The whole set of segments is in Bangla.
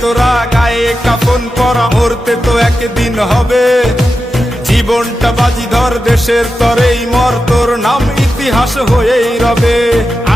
তোরা গায়ে কাফন পরা মরতে তো একদিন হবে। জীবনটা বাজি ধর, দেশের তরেই মর, তোর নাম ইতিহাস হয়েই রবে।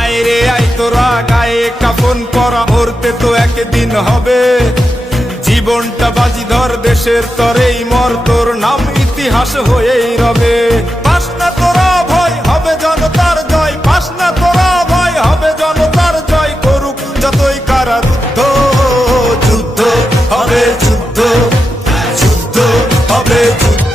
আয় রে, আয় তোরা গায়ে কাপন পরা মরতে তো একদিন হবে। জীবনটা বাজি ধর, দেশের তরেই মর, তোর নাম ইতিহাস হয়েই রবে।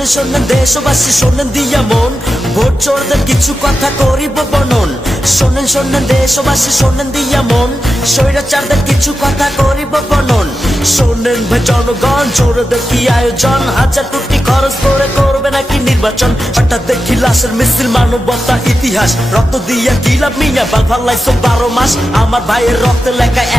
শোনে শোনেন, দেশবাসী শোনেন, দিয়া মন। ভোট চোরদের কিছু কথা করিব বর্ণন শোনেন শোনেন, দেশবাসী শোনেন, দিয়া মন। স্বৈরাচারদের কিছু কথা করিব বর্ণন শোনেন ভাই জনগণ, চোরদের কি আয়োজন? হাজার কোটি খরচ করে করবে নাকি নির্বাচন? হঠাৎ দেখি লাশের মিছিল, মানবতা, ইতিহাস। রক্ত দিয়া গিলাপ মিয়া? বাঘার লাইছো বারো মাস। আমার ভাইয়ের রক্তে লেখা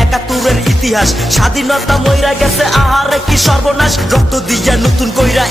একাত্তরের ইতিহাস। স্বাধীনতা মইরা গেছে, আহারে কি সর্বনাশ? রক্ত দিয়া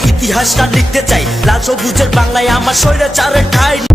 ইতিহাসটা লিখতে চাই। লাল সবুজের বাংলায় আমার শরীরে চারে ঠাই